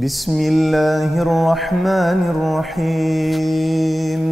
بسم الله الرحمن الرحيم.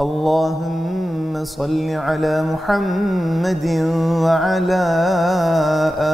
اللهم صل على محمد وعلى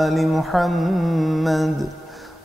آل محمد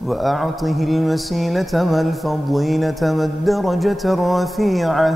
وأعطه المسيلة والفضيلة والدرجة الرفيعة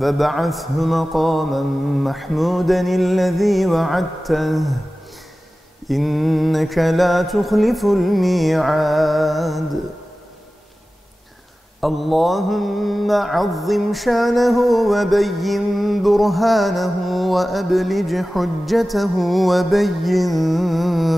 وبعثه مقاما محمودا الذي وعدته. إنك لا تخلف الميعاد. اللهم عظم شانه وبين برهانه وأبلج حجته وبين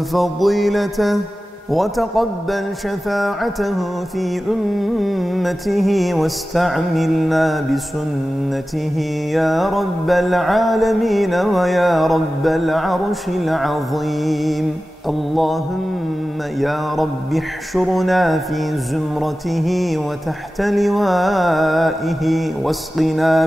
فضيلته. وتقبل شفاعته في أمته واستعملنا بسنته. يا رب العالمين ويا رب العرش العظيم. اللهم يا رب احشرنا في زمرته وتحت لوائه واسقنا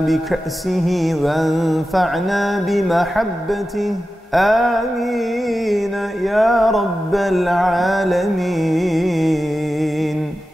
بكأسه وانفعنا بمحبته. آمين يا رب العالمين.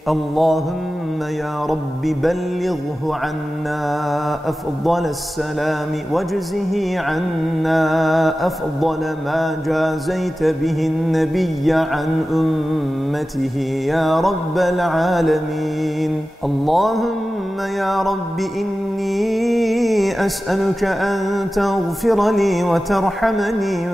اللهم يا رب بلغه عنا أفضل السلام واجزه عنا أفضل ما جازيت به النبي عن أمته يا رب العالمين. اللهم يا رب إني أسألك أن تغفر لي وترحمني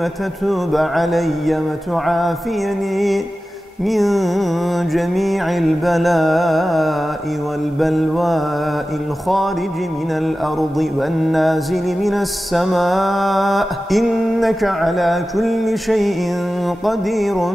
وتتوب علي وتعافيني. من جميع البلاء والبلواء الخارج من الأرض والنازل من السماء. إنك على كل شيء قدير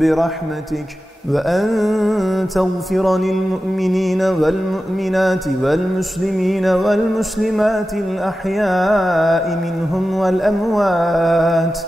برحمتك. وأن تغفر للمؤمنين والمؤمنات والمسلمين والمسلمات الأحياء منهم والأموات.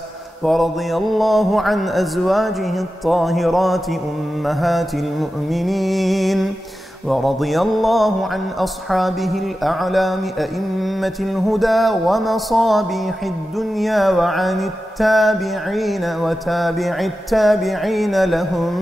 ورضي الله عن أزواجه الطاهرات أمهات المؤمنين. ورضي الله عن أصحابه الأعلام أئمة الهدى ومصابيح الدنيا وعن التابعين وتابع التابعين لهم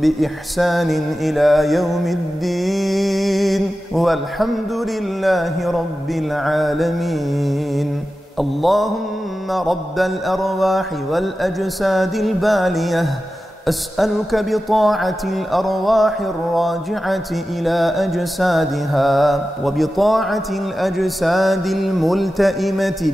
بإحسان إلى يوم الدين. والحمد لله رب العالمين. اللهم رب الأرواح والأجساد البالية أسألك بطاعة الأرواح الراجعة إلى أجسادها وبطاعة الأجساد الملتئمة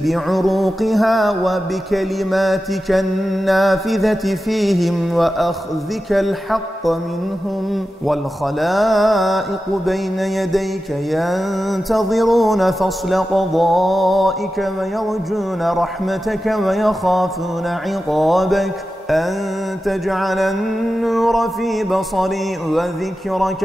بعروقها وبكلماتك النافذة فيهم وأخذك الحق منهم والخلائق بين يديك ينتظرون فصل قضائك ويرجون رحمتك ويخافون عقابك أن تجعل النور في بصري وذكرك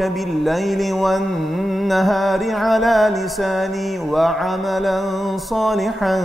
بالليل والنهار على لساني وعملا صالحا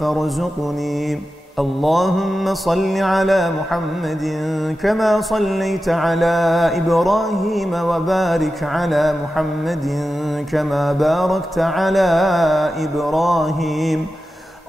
فارزقني. اللهم صل على محمد كما صليت على إبراهيم وبارك على محمد كما باركت على إبراهيم.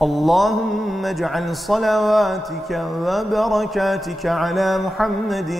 اللهم اجعل صلواتك وبركاتك على محمد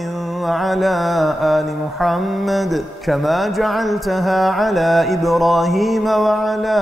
وعلى آل محمد كما جعلتها على إبراهيم وعلى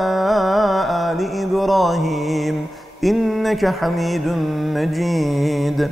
آل إبراهيم. إنك حميد مجيد.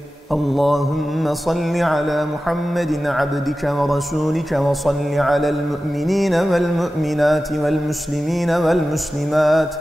اللهم صل على محمد عبدك ورسولك وصل على المؤمنين والمؤمنات والمسلمين والمسلمات.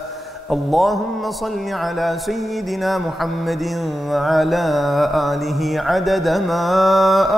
اللهم صل على سيدنا محمد وعلى آله عدد ما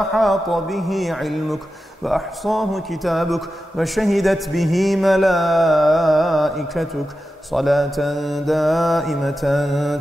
أحاط به علمك. وأحصاه كتابك وشهدت به ملائكتك. صلاة دائمة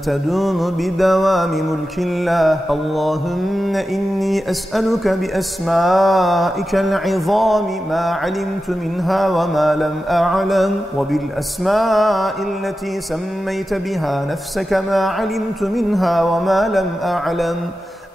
تدوم بدوام ملك الله. اللهم إني أسألك بأسمائك العظام ما علمت منها وما لم أعلم وبالأسماء التي سميت بها نفسك ما علمت منها وما لم أعلم.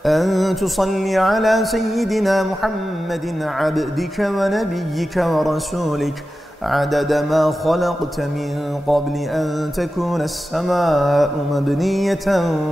أن تصلي على سيدنا محمد عبدك ونبيك ورسولك. عدد ما خلقت من قبل أن تكون السماء مبنية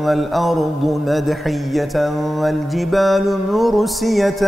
والأرض مدحية والجبال مرسية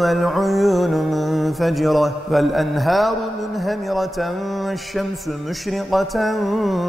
والعيون منفجرة والأنهار منهمرة والشمس مشرقة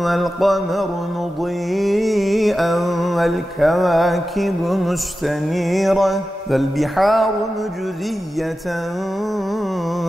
والقمر مضيئا والكواكب مستنيرة والبحار مجرية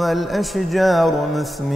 والأشجار مثمرة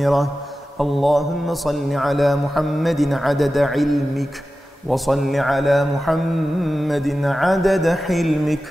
اللهم صل على محمد عدد علمك وصل على محمد عدد حلمك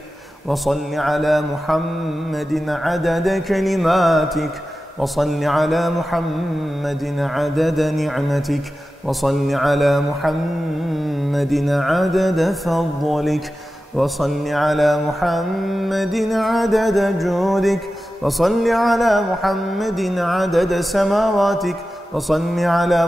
وصل على محمد عدد كلماتك وصل على محمد عدد نعمتك وصل على محمد عدد فضلك. وصل على محمد عدد جودك. وصل على محمد عدد سماواتك. وصل على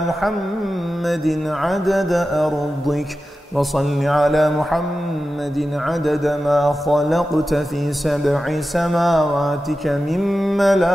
محمد عدد أرضك. وصل على محمد عدد ما خلقت في سبع سماواتك من ملائكتك.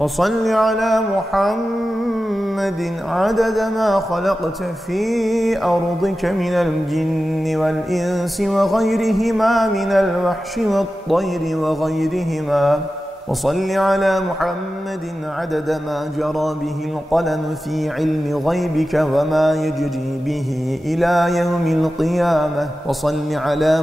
وصل على محمد عدد ما خلقت في أرضك من الجن والإنس وغيرهما من الوحش والطير وغيرهما. وصل على محمد عدد ما جرى به القلم في علم غيبك وما يجري به إلى يوم القيامة. وصل على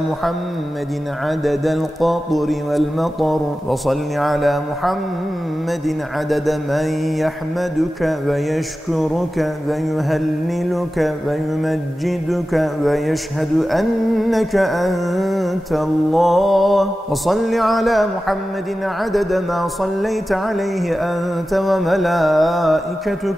محمد عدد القطر والمطر. وصل على محمد عدد من يحمدك ويشكرك ويهللك ويمجدك ويشهد أنك أنت الله. وصل على محمد عدد ما صليت عليه أنت وملائكتك.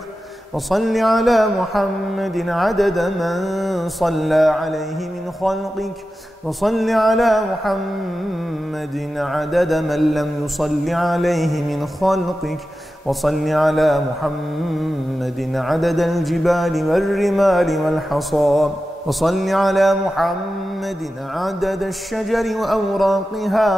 وصل على محمد عدد من صلى عليه من خلقك. وصل على محمد عدد من لم يصل عليه من خلقك. وصل على محمد عدد الجبال والرمال والحصاب وصل على محمد عدد الشجر وأوراقها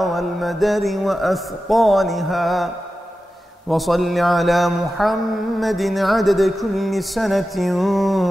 والمدر وأثقالها. وصل على محمد عدد كل سنة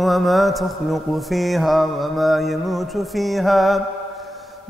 وما تخلق فيها وما يموت فيها.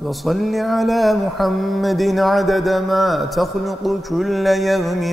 وصل على محمد عدد ما تخلق كل يوم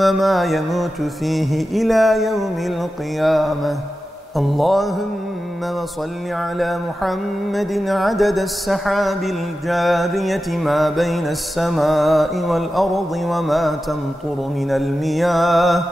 وما يموت فيه إلى يوم القيامة. اللهم وصل على محمد عدد السحاب الجارية ما بين السماء والأرض وما تمطر من المياه.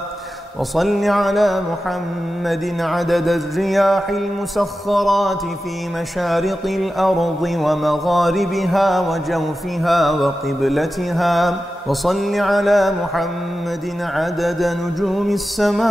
وصل على محمد عدد الرياح المسخرات في مشارق الأرض ومغاربها وجوفها وقبلتها. وصل على محمد عدد نجوم السماء.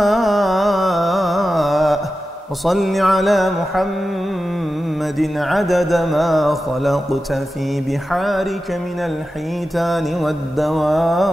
وصل على محمد عدد ما خلقت في بحارك من الحيتان والدواب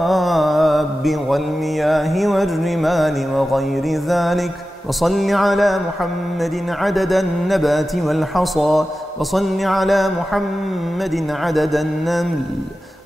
والمياه والرمال وغير ذلك. وصل على محمد عدد النبات والحصى. وصل على محمد عدد النمل.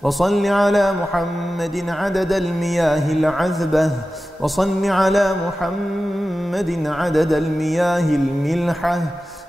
وصل على محمد عدد المياه العذبة. وصل على محمد عدد المياه الملحة.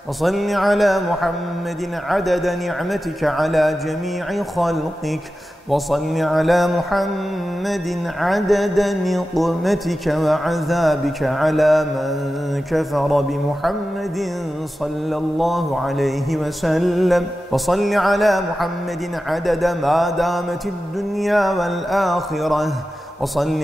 وصل على محمد عدد نعمتك على جميع خلقك. وصل على محمد عدد نقمتك وعذابك على من كفر بمحمد صلى الله عليه وسلم. وصل على محمد عدد ما دامت الدنيا والآخرة. وصل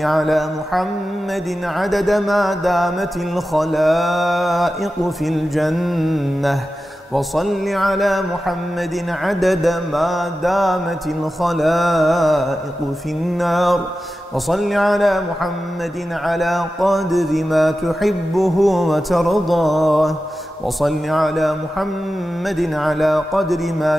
على محمد عدد ما دامت الخلائق في الجنة. وصل على محمد عدد ما دامت الخلائق في النار. وصل على محمد على قدر ما تحبه وترضاه. وصل على محمد على قدر ما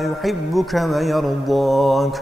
يحبك ويرضاك.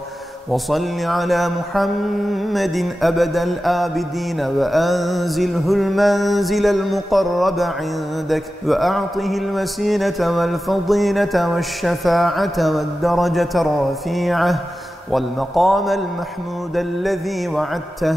وصل على محمد أبد الآبدين وأنزله المنزل المقرب عندك وأعطه الوسيلة والفضيلة والشفاعة والدرجة الرفيعة والمقام المحمود الذي وعدته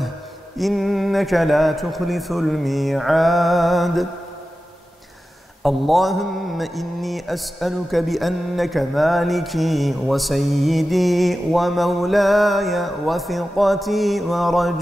إنك لا تخلف الميعاد. اللهم إني أسألك بأنك مالكي وسيدي ومولاي وثقتي ورجائي.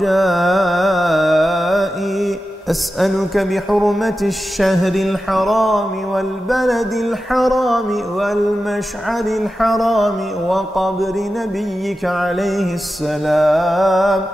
أسألك بحرمة الشهر الحرام والبلد الحرام والمشعر الحرام وقبر نبيك عليه السلام.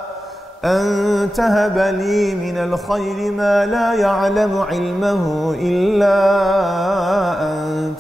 أن تهب لي من الخير ما لا يعلم علمه إلا أنت.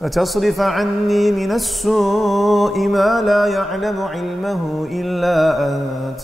وتصرف عني من السوء ما لا يعلم علمه إلا أنت.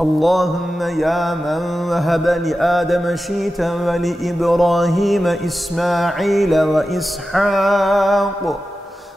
اللهم يا من وهب لآدم شيتا ولإبراهيم إسماعيل وإسحاق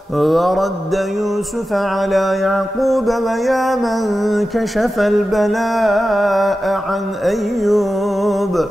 ورد يوسف على يعقوب ويا من كشف البلاء عن أيوب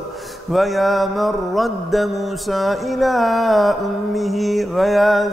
ويا من رد موسى إلى أمه ويا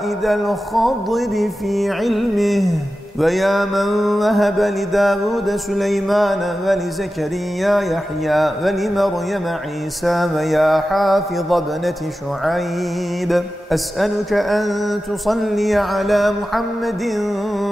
زائد الخضر في علمه ويا من وهب لداود سليمان ولزكريا يحيى ولمريم عيسى ويا حافظ ابنة شعيب. أسألك أن تصلي على محمد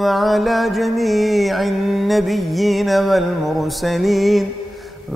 وعلى جميع النبيين والمرسلين.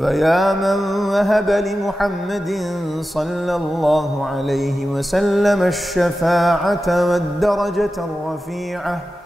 ويا من وهب لمحمد صلى الله عليه وسلم الشفاعة والدرجة الرفيعة.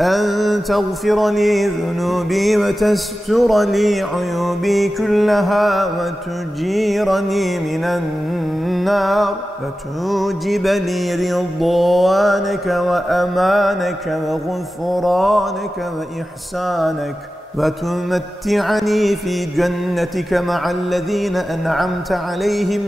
أن تغفر لي ذنوبي وتستر لي عيوبي كلها وتجيرني من النار وتوجب لي رضوانك وأمانك وغفرانك وإحسانك وتمتعني في جنتك مع الذين أنعمت عليهم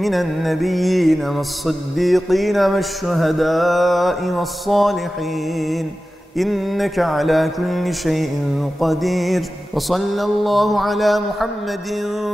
من النبيين والصديقين والشهداء والصالحين إنك على كل شيء قدير. وصلى الله على محمد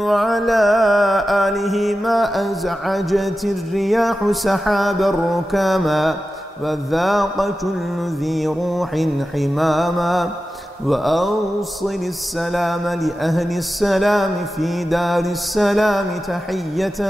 وعلى آله ما أزعجت الرياح سحابا ركاما وذاق كل ذي روح حماما. وأوصل السلام لأهل السلام في دار السلام تحية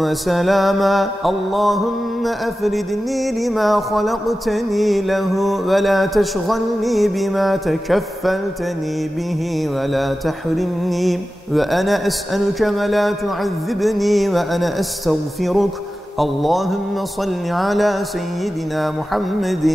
وسلاما. اللهم أفردني لما خلقتني له ولا تشغلني بما تكفلتني به ولا تحرمني. وأنا أسألك ولا تعذبني وأنا أستغفرك. اللهم صل على سيدنا محمد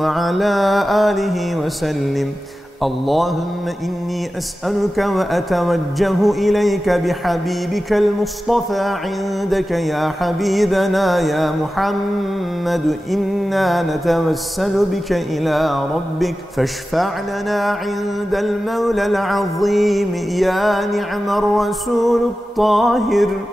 وعلى آله وسلم. اللهم إني أسألك وأتوجه إليك بحبيبك المصطفى عندك يا حبيبنا يا محمد. إنا نتوسل بك إلى ربك. فاشفع لنا عند المولى العظيم يا نعم الرسول الطاهر.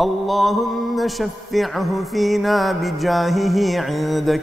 اللهم شفعه فينا بجاهه عندك.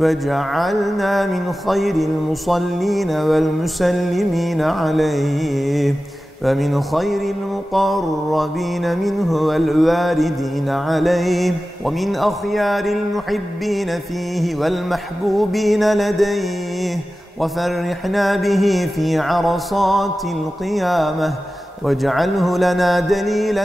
وجعلنا من خير المصلين والمسلمين عليه ومن خير المقربين منه والواردين عليه ومن أخيار المحبين فيه والمحبوبين لديه وفرحنا به في عرصات القيامة واجعله لنا دليلا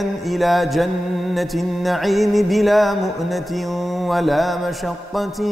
إلى جنة النعيم بلا مؤنة ولا مشقة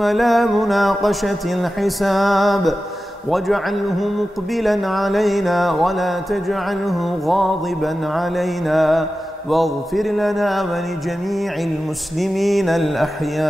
ولا مناقشة الحساب. واجعله مقبلا علينا ولا تجعله غاضبا علينا. واغفر لنا ولجميع المسلمين الأحياء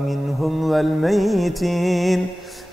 منهم والميتين.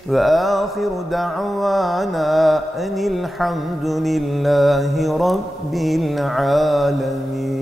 وآخر دعوانا أن الحمد لله رب العالمين.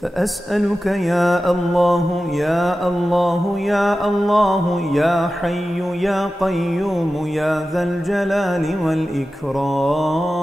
فأسألك يا الله يا الله يا الله يا حي يا قيوم يا ذا الجلال والإكرام.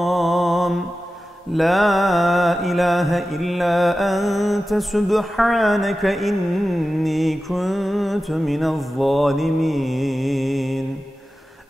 لا إله إلا أنت سبحانك إني كنت من الظالمين.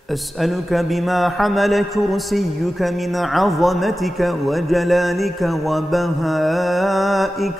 أسألك بما حمل كرسيك من عظمتك وجلالك وبهائك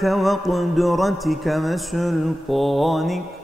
وقدرتك وسلطانك.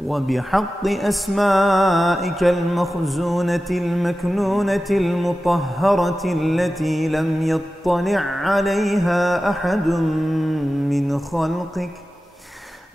وبحق أسمائك المخزونة المكنونة المطهرة التي لم يطلع عليها أحد من خلقك.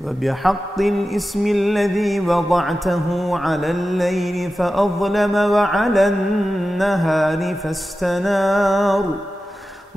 وبحق الاسم الذي وضعته على الليل فأظلم وعلى النهار فاستنار.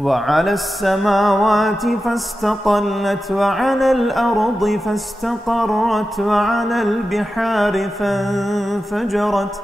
وعلى السماوات فاستقلت وعلى الأرض فاستقرت وعلى البحار فانفجرت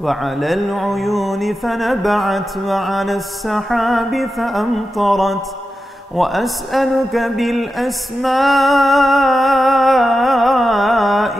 وعلى العيون فنبعت وعلى السحاب فأمطرت وأسألك بالأسماء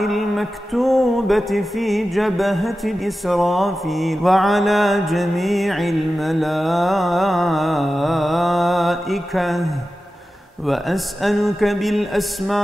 المكتوبة في جبهة إسرافيل وعلى جميع الملائكة. وأسألك بالأسماء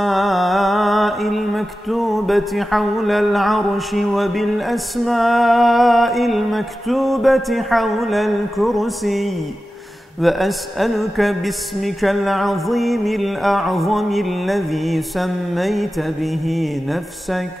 المكتوبة حول العرش وبالأسماء المكتوبة حول الكرسي. وأسألك باسمك العظيم الأعظم الذي سميت به نفسك.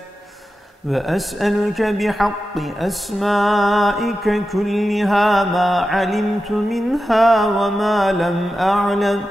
وأسألك بحق أسمائك كلها ما علمت منها وما لم أعلم.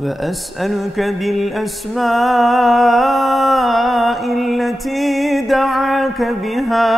وأسألك بالأسماء التي دعاك بها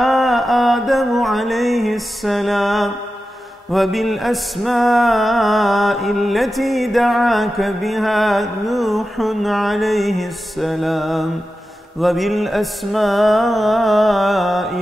آدم عليه السلام. وبالأسماء التي دعاك بها نوح عليه السلام. وبالأسماء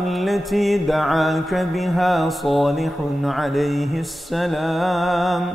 التي دعاك بها صالح عليه السلام.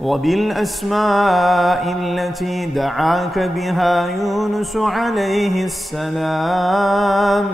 وبالأسماء التي دعاك بها يونس عليه السلام.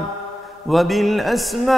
وبالأسماء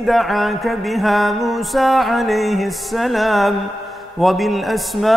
دعاك بها موسى عليه السلام وبالأسماء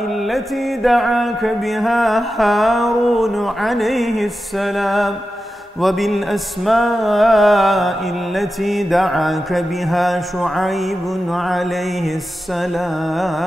التي دعاك بها هارون عليه السلام وبالأسماء التي دعاك بها شعيب عليه السلام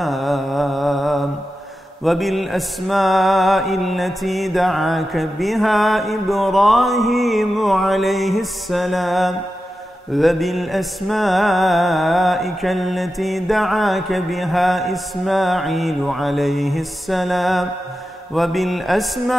وبالأسماء التي دعاك بها إبراهيم عليه السلام وبالأسمائك التي دعاك بها إسماعيل عليه السلام وبالأسماء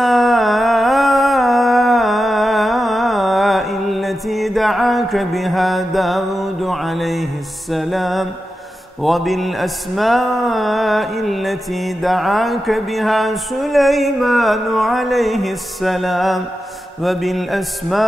التي دعاك بها داود عليه السلام وبالأسماء التي دعاك بها سليمان عليه السلام وبالأسماء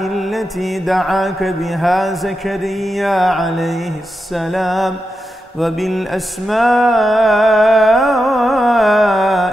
التي دعاك بها زكريا عليه السلام وبالأسماء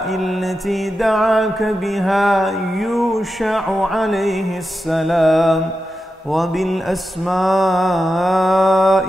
التي دعاك بها يوشع عليه السلام. وبالأسماء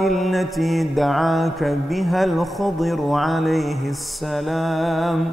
التي دعاك بها الخضر عليه السلام.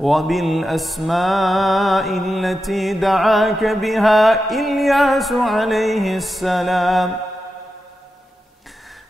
وبالأسماء التي دعاك بها إلياس عليه السلام.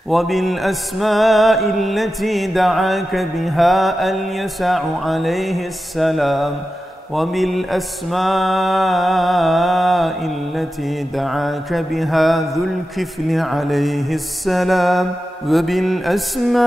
وبالأسماء التي دعاك بها اليسع عليه السلام. وبالأسماء التي دعاك بها ذو الكفل عليه السلام وبالأسماء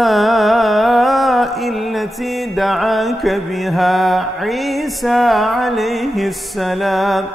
التي دعاك بها عيسى عليه السلام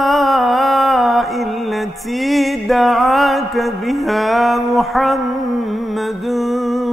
وبالأسماء التي دعاك بها محمد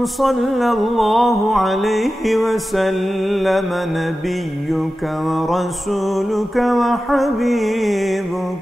صلى الله عليه وسلم نبيك ورسولك وحبيبك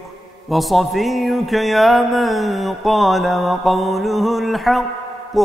وصفيك يا من قال وقوله الحق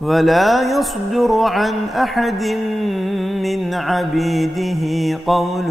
ولا يصدر عن أحد من عبيده قول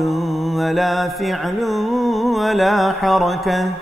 ولا فعل ولا حركة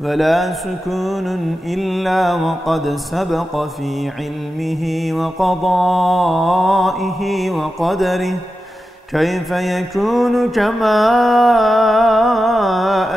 ولا سكون إلا وقد سبق في علمه وقضائه وقدره. كيف يكون كما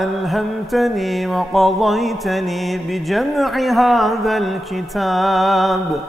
ألهمتني وقضيتني بجمع هذا الكتاب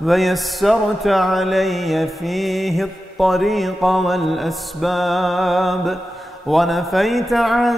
ويسرت علي فيه الطريق والأسباب. ونفيت عن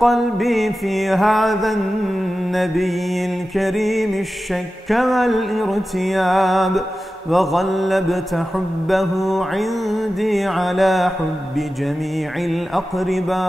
قلبي في هذا النبي الكريم الشك والارتياب وغلبت حبه عندي على حب جميع الأقرباء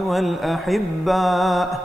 والأحباء.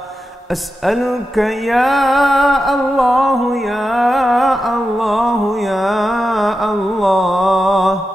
أسألك يا الله يا الله يا الله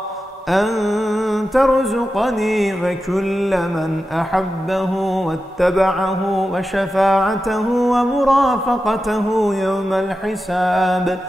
أن ترزقني وكل من أحبه واتبعه وشفاعته ومرافقته يوم الحساب.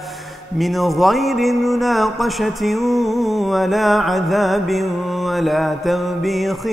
من غير مناقشة ولا عذاب ولا توبيخ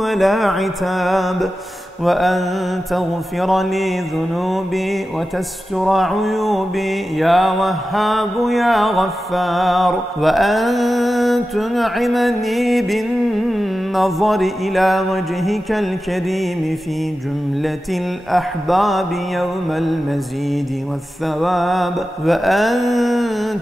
ولا عتاب. وأن تغفر لي ذنوبي وتستر عيوبي يا وهاب يا غفار. وأن تنعمني بالنظر إلى وجهك الكريم في جملة الأحباب يوم المزيد والثواب. وأن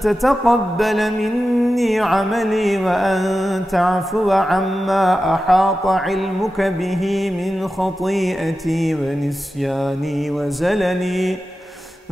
تتقبل مني عملي وأن تعفو عما أحاط علمك به من خطيئتي ونسياني وزلني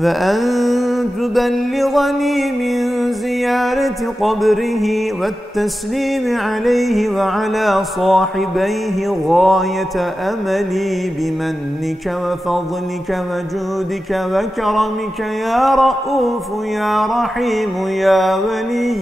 وأن تبلغني من زيارة قبره والتسليم عليه وعلى صاحبيه غاية أملي بمنك وفضلك وجودك وكرمك. يا رؤوف يا رحيم يا ولي.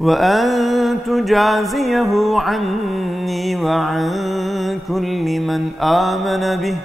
وأن تجازيه عني وعن كل من آمن به.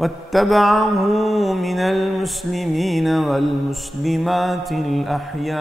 واتبعه من المسلمين والمسلمات الأحياء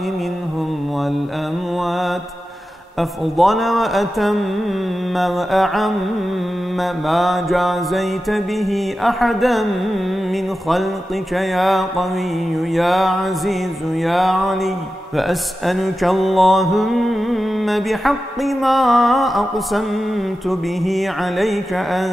منهم والأموات أفضل وأتم وأعم ما جازيت به أحدا من خلقك يا قوي يا عزيز يا علي فأسألك اللهم بحق ما أقسمت به عليك أن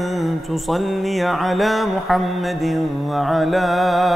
تصلي على محمد وعلى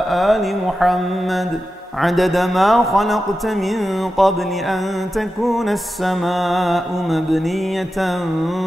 آل محمد. عدد ما خلقت من قبل أن تكون السماء مبنية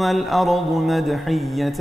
والأرض مدحية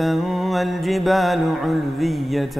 والجبال علوية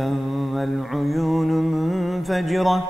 والعيون منفجرة.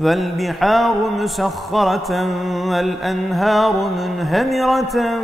والبحار مسخرة والأنهار منهمرة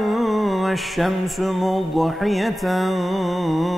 والشمس مضحية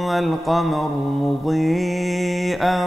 والقمر مضيئا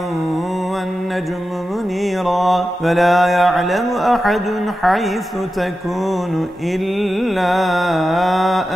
والنجم منيرا فلا يعلم أحد حيث تكون إلا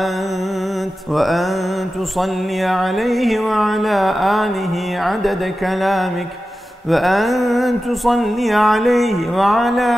أنت وأن تصلي عليه وعلى آله عدد كلامك وأن تصلي عليه وعلى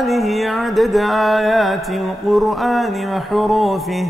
آله عدد آيات القرآن وحروفه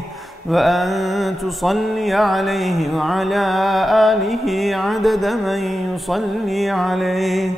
وأن تصلي عليه وعلى آله عدد من يصلي عليه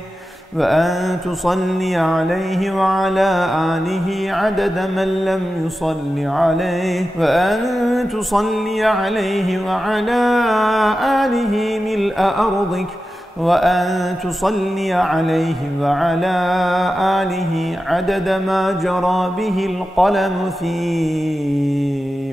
وأن تصلي عليه وعلى آله عدد من لم يصل عليه وأن تصلي عليه وعلى آله ملء أرضك. وأن تصلي عليه وعلى آله عدد ما جرى به القلم في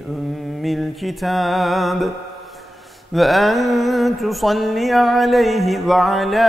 أم الكتاب. وأن تصلي عليه وعلى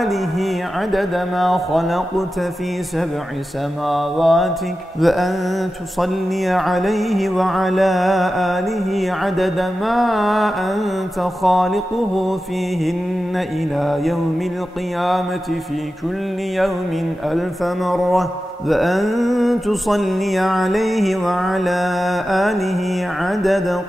آله عدد ما خلقت في سبع سماواتك وأن تصلي عليه وعلى آله عدد ما أنت خالقه فيهن إلى يوم القيامة في كل يوم ألف مرة. وأن تصلي عليه وعلى آله عدد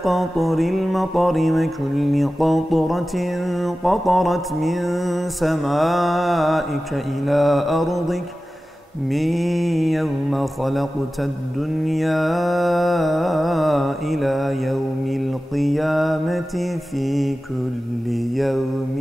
قطر المطر وكل قطرة قطرت من سمائك إلى أرضك. من يوم خلقت الدنيا إلى يوم القيامة في كل يوم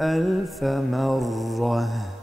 ألف مرة.